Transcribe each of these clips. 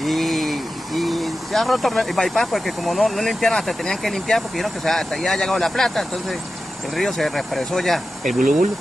Y, y se ha roto el bypass porque como no, no limpiaron, hasta tenían que limpiar porque vieron que se, hasta ha llegado la plata, entonces el río se represó ya. ¿El bulubulu? Eh,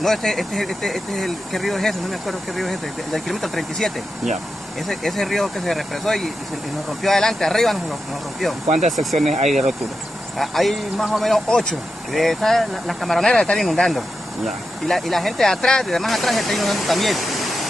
No, este, este, este, este es el, ¿qué río es ese? No me acuerdo qué río es ese, del kilómetro 37. Ya. Ese, ese río que se represó y, y se- y nos rompió adelante, arriba nos, nos rompió. ¿Cuántas secciones hay de rotura? Ah, Hay más o menos ocho. Eh, está- las camaroneras están inundando. Ya. Y la, y la gente de atrás, de más atrás, se está inundando también.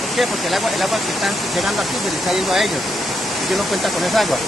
¿Por qué? Porque el agua, el agua que están llegando aquí se les está yendo a ellos. Y ellos no cuentan con esa agua.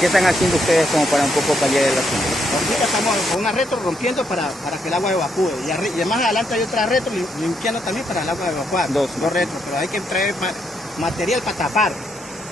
¿Qué están haciendo ustedes como para un poco paliar el asunto? Ahorita estamos con una retro rompiendo para, para que el agua evacúe. Y, arri- y más adelante hay otra retro lim- limpiando también para el agua evacuar. Dos. Dos retros, pero hay que traer ma- material para tapar.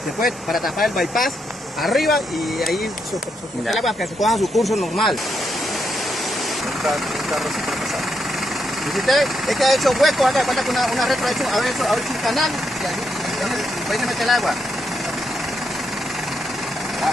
Después, para tapar el bypass, arriba y ahí su, su- el agua que se coja su curso normal. Y si usted es que ha hecho hueco, haga cuenta que una, una retro ha hecho, ha hecho, ha hecho un canal y ahí, se mete el agua.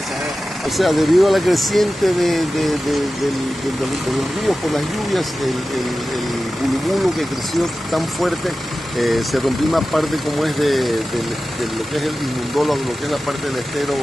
Se ve. O sea, debido a la creciente de, de- de- de los de los ríos por las lluvias, el, el, el bulubulu que creció tan fuerte, eh, se rompió una parte como es de, lo que es el inundó lo, lo que es la parte del estero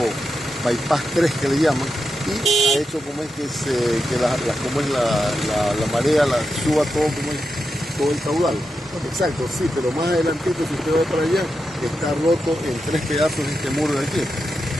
bypass 3 que le llaman, ha hecho como es que, se, que la, como es la, la- marea la suba todo como es todo el caudal. Exacto, sí, pero más adelantito, si usted va para allá, está roto en tres pedazos este muro de aquí.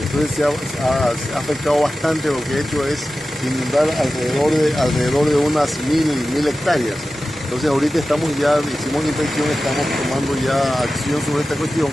Entonces se ha, se afectado bastante, lo que ha hecho es inundar alrededor de, alrededor de unas mil, mil hectáreas. Entonces ahorita estamos ya, hicimos la inspección, estamos tomando ya acción sobre esta cuestión.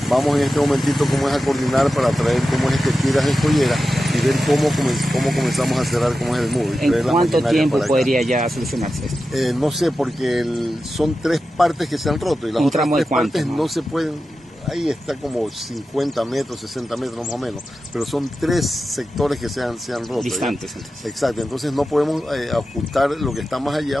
Vamos en este momentito como es a coordinar para traer como es este tiras de escollera y ver cómo, cómo comenzamos a cerrar como es el y ¿En cuánto tiempo podría ya solucionarse esto? Eh, no sé, porque el- son tres partes que se han roto y las ¿Un otras tres cuánto, partes no? no se pueden. Ahí está como 50 metros, 60 metros más o menos, pero son tres sectores que se han, se han roto. Distantes, entonces. Exacto, entonces no podemos eh, ocultar lo que está más allá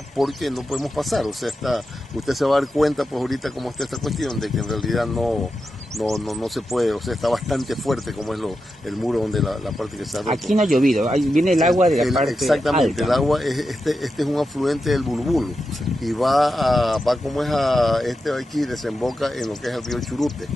porque no podemos pasar. O sea, está, usted se va a dar cuenta, pues ahorita como está esta cuestión, de que en realidad no, no, no, no se puede, o sea, está bastante fuerte como es lo, el muro donde la, la parte que se ha roto. Aquí no ha llovido, ahí viene el agua de la El- parte exactamente, alta. el agua es este, este es un afluente del Bulbulu y va a, va como es a este de aquí desemboca en lo que es el río Churute.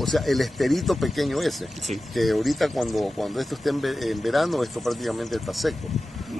O sea, el esterito pequeño ese, Sí. que ahorita cuando, cuando esto esté en, en verano, esto prácticamente está seco.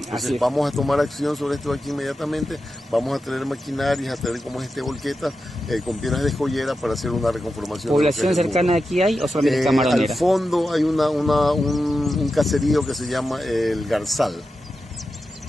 Entonces vamos a tomar acción sobre esto aquí inmediatamente, vamos a traer maquinarias, a traer como es este volquetas eh, con piedras de escollera para hacer una reconformación. ¿Población cercana de aquí hay o solamente Eh, camaronera? al fondo hay una, una- un, un caserío que se llama el Garzal.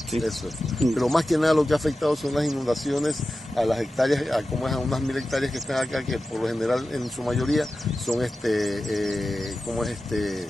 Sí. Eso es. Mm. Pero más que nada lo que ha afectado son las inundaciones a las hectáreas, a como es a unas mil hectáreas que están acá, que por lo general en su mayoría son este, eh, como es este,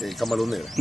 eh, camaroneras.